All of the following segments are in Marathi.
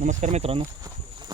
नमस्कार मित्रांनो.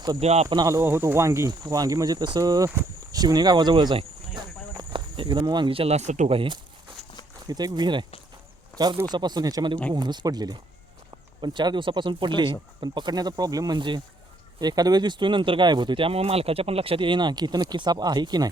सध्या आपण आलो आहोत वांगी. वांगी म्हणजे तसं शिवणी गावाजवळच आहे. एकदम वांगीच्या लास्ट टोक आहे. तिथे एक विहीर आहे. चार दिवसापासून ह्याच्यामध्ये घोणच पडलेली. पण चार दिवसापासून पडले पण पकडण्याचा प्रॉब्लेम म्हणजे एखाद्या वेळेस दिसतोय नंतर गायब होतो त्यामुळे मालकाच्या पण लक्षात येईना की इथं नक्की साप आहे की नाही.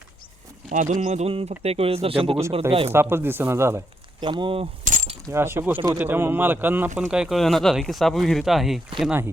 अधूनमधून फक्त एक वेळेस दर्शन परत गायब. सापच दिसेना झालाय. त्यामुळं अशी गोष्ट होते त्यामुळे मालकांना पण काय कळणार झालं की साप विहिरीत आहे की नाही.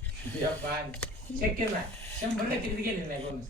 शक्य नाही. शंभर तिथे गेले नाही कोण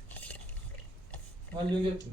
मला लिहून देतो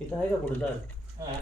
इथं आहे का कुठं झाड? हा.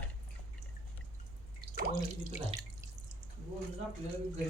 कोण तिथं नाही. बोल आपल्याला घरी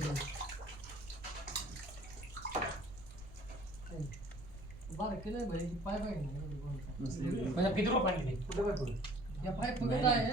नाही भाई पाय पाय म्हणजे किती रुपये पाणी दे कुठं पाय पडू या पाय फुगत आहे.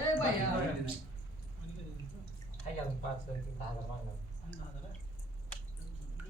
काय घालून पाच दहा हजार मागणार?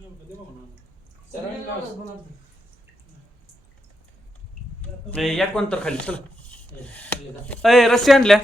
लावा. या कोणतर खाली चला. अय रस्सी आणल्या.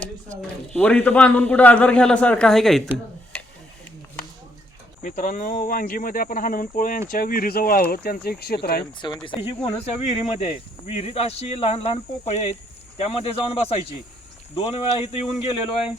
वर इथं बांधून कुठं आजार घ्यायला सारखं आहे का इथं? मित्रांनो वांगीमध्ये आपण हनुमान पोळ यांच्या विहिरीजवळ आहोत. त्यांचं एक क्षेत्र आहे. ही गोणस या विहिरीमध्ये आहे. विहिरीत अशी लहान लहान पोकळी आहेत. त्यामध्ये जाऊन बसायची. दोन वेळा इथं येऊन गेलेलो आहे.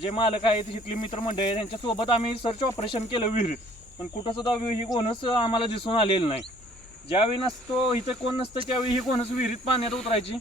जे मालक आहेत इथली मित्रमंडळी आहे त्यांच्यासोबत आम्ही सर्च ऑपरेशन केलं विहिरीत पण कुठं सुद्धा ही कोणच आम्हाला दिसून आलेली नाही. ज्यावेळी नसतो इथं कोण नसतं त्यावेळी ही कोणच विहिरीत पाण्यात उतरायची.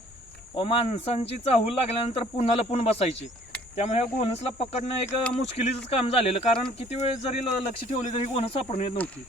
व माणसांची चाहूल लागल्यानंतर पुन्हा लपून बसायची. त्यामुळे ह्या गोणसला पकडणं एक मुश्किलीचंच काम झालेलं. कारण किती वेळ जरी ल- लक्ष ठेवली तरी गोणस सापडून येत नव्हती.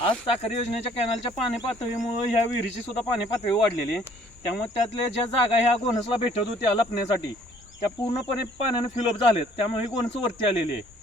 आज साखर योजनेच्या कॅनलच्या पाणी पातळीमुळे ह्या विहिरीची सुद्धा पाणी पातळी वाढलेली आहे. त्यामुळे त्यातल्या ज्या जागा ह्या गोणसला भेटत होत्या लपण्यासाठी त्या पूर्णपणे पाण्याने फिलअप झालेत. त्यामुळे ही गोणस वरती आलेली आहे.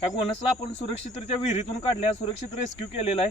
ह्या गोनसला आपण सुरक्षितरित्या विहिरीतून काढल्या सुरक्षित रेस्क्यू केलेला आहे.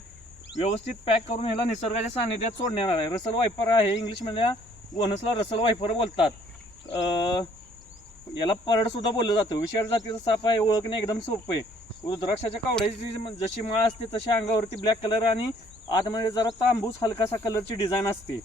व्यवस्थित पॅक करून ह्याला निसर्गाच्या सानिध्यात सोडण्यात आहे रसल वायपर आहे इंग्लिशमधल्या गोनसला रसल वायपर बोलतात. याला परडसुद्धा बोललं जातं. विषारी जातीचा साप आहे ओळखणे एकदम सोपं आहे. रुद्राक्षाच्या कावड्याची जशी माळ असते तशी अंगावरती ब्लॅक कलर आणि आतमध्ये जरा तांबूस हलकासा कलरची डिझाईन असते.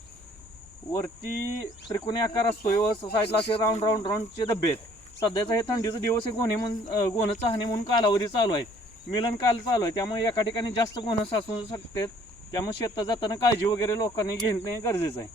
वरती त्रिकोणी आकार असतो व साईडला असे राऊंड राऊंड राऊंडचे डबे आहेत. सध्याचा हे थंडीचा दिवस आहे गोणे म्हणून गोणं चाहणे म्हणून कालावधी चालू आहे. मिलन काल चालू आहे त्यामुळे एका ठिकाणी जास्त गोणस असू शकतात. त्यामुळे शेतात जाताना काळजी वगैरे लोकांनी घेणे गरजेचं आहे.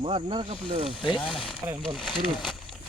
मारणार का आपलं?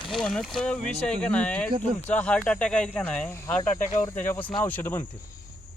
गोणच विष आहे का नाही? तुमचा हार्ट अटॅक आहे का नाही? हार्ट अटॅकावर त्याच्यापासून औषधं बनतील.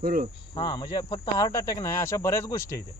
बरोबर हा म्हणजे फक्त हार्ट अटॅक नाही अशा बऱ्याच गोष्टी आहेत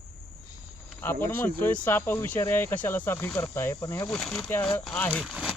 आपण म्हणतोय साप विषारी आहे कशाला साप ही करताय पण ह्या गोष्टी त्या आहेत.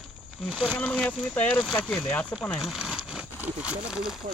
निसर्गानं मग यास मी तयारच का केलंय? असं पण आहे ना.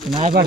नाही बघ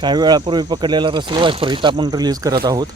काही वेळापूर्वी पकडलेला रसल वायपर इथं आपण रिलीज करत आहोत.